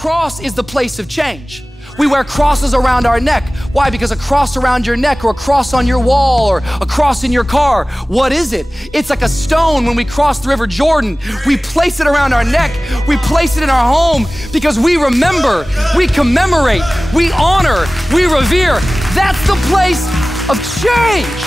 cross is the place of change. We wear crosses around our neck. Why? Because a cross around your neck or a cross on your wall or a cross in your car. What is it? It's like a stone when we cross the River Jordan. We place it around our neck, we place it in our home because we remember, we commemorate, we honor, we revere. That's the place of change.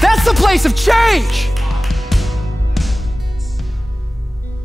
That's the place of change.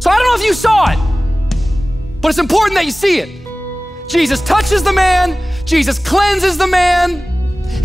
So I don't know if you saw it. But it's important that you see it. Jesus touches the man, Jesus cleanses the man,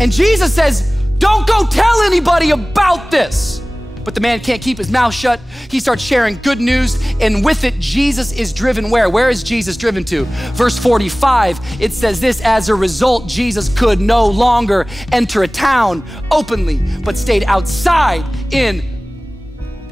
and Jesus says, Don't go tell anybody about this. But the man can't keep his mouth shut. He starts sharing good news, and with it, Jesus is driven where? Where is Jesus driven to? Verse 45, it says this As a result, Jesus could no longer enter a town openly, but stayed outside in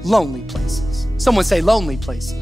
lonely places. Someone say, lonely places.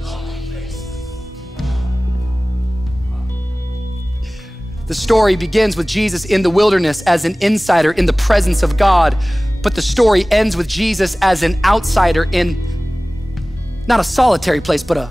The story begins with Jesus in the wilderness as an insider in the presence of God, but the story ends with Jesus as an outsider in not a solitary place, but a,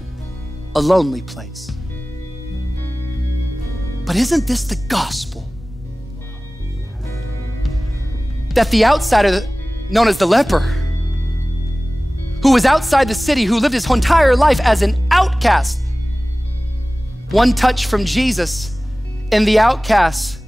a lonely place. But isn't this the gospel? That the outsider, known as the leper, who was outside the city, who lived his entire life as an outcast, one touch from Jesus and the outcast,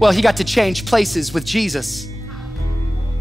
well, he got to change places with Jesus.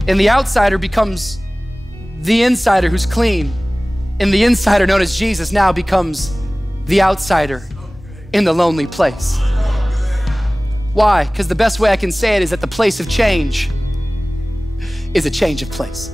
And the outsider becomes the insider who's clean. And the insider, known as Jesus, now becomes the outsider in the lonely place. Why? Because the best way I can say it is that the place of change is a change of place.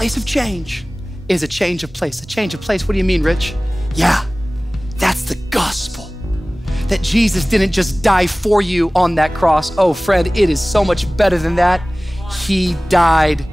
Place of change is a change of place. A change of place. What do you mean, Rich? Yeah, that's the gospel. That Jesus didn't just die for you on that cross. Oh, Fred, it is so much better than that. He died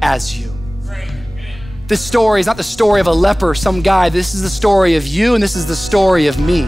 as you. This story is not the story of a leper, some guy. This is the story of you, and this is the story of me.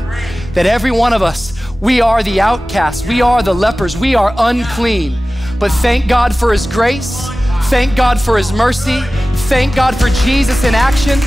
That every one of us, we are the outcasts, we are the lepers, we are unclean. But thank God for His grace, thank God for His mercy, thank God for Jesus in action.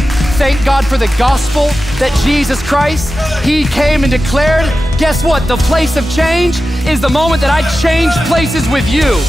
Thank God for the gospel that Jesus Christ, He came and declared. Guess what? The place of change is the moment that I change places with you.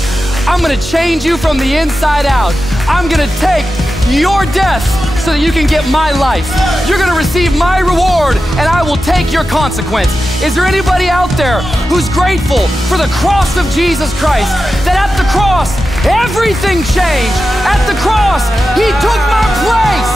I'm gonna change you from the inside out. I'm gonna take your death so that you can get my life. You're gonna receive my reward and I will take your consequence. Is there anybody out there who's grateful for the cross of Jesus Christ? That at the cross, everything changed. At the cross, He took my place.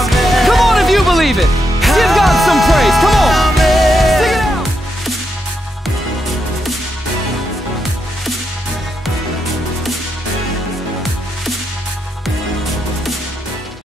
Come on, if you believe it.